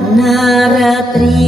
ดนาราตรี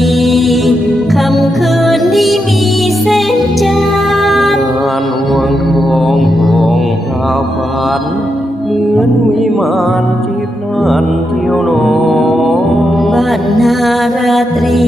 คำคืนที่มีเส้นจันทร์งานหวงทองของพาะฝันเหมือนวิมานจิตนานเที่ยวโนบ้านนาราตรี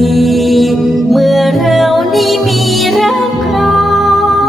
เมื่อเรานี้มีรักครอ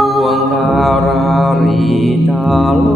งดวงดารารีตาโล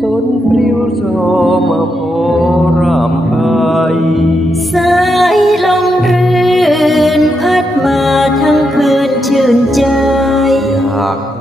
สนปลิวโสมาพอ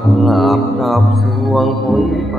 อยากหลับกับสวงผลไป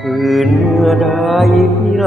คืนเมื่อใดพี่ไหล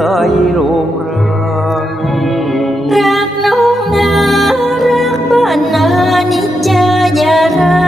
ลงรังรักน้องนารักบ้านนานิจจาอย่าร้า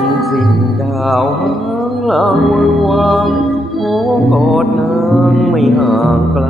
งสิ้นดาวหางลางวันวางโอ้กอดนางไม่ห่างไกล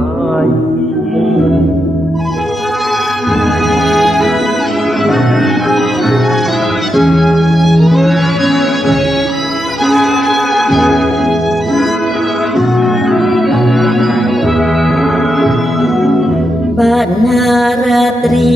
บ้านนาราตรี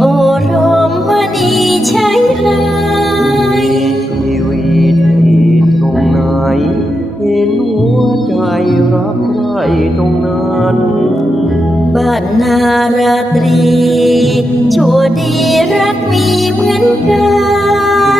โอรมมณีใช้เลยชีวิตที่ตรงไหน เห็นหัวใจรักใครตรงนั้นบ้านนาราตรีชั่วดีรักมีเหมือนกั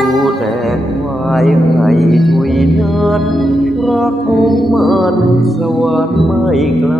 นดูแต่ควายให้ทุยนั้นรักของมันสวรรค์ไม่ไกล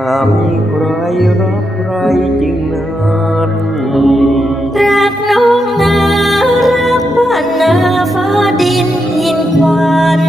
จะมีใครรักใครจริงนั้นรักน้องนารักบ้านนาฟ้าดินหินควัน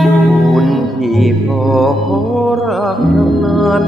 คุณที่พอขอรักทั้งนั้น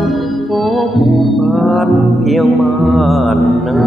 ขอผูกพันเพียงมานนา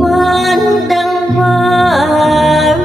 หวานดังว่า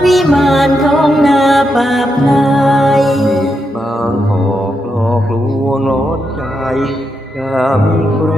วิมานทองนาป่าพลายบางหอกหลอกลวงหลอนใจ อย่ามีใคร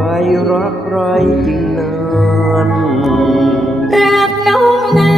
รักใครจริงนานรักน้องนา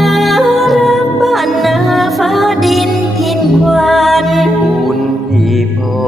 รักบ้านนาฟ้าดินทินควันบุญที่พ่อ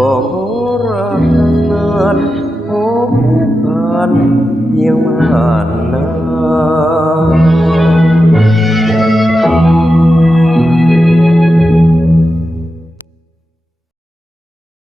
รักนานขอผูกพันเพียงมานาน